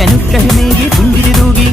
അനുഗ്രഹമേകി പുഞ്ചിരി തൂകി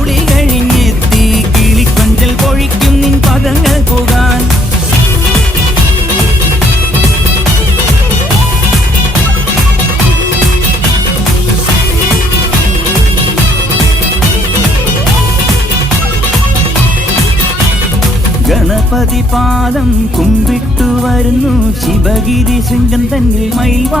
ഗണപതി പാദം കുമ്പിട്ടു വരുന്നു ശിവഗിരി ശൃംഗം തന്നിൽ മയിൽവാ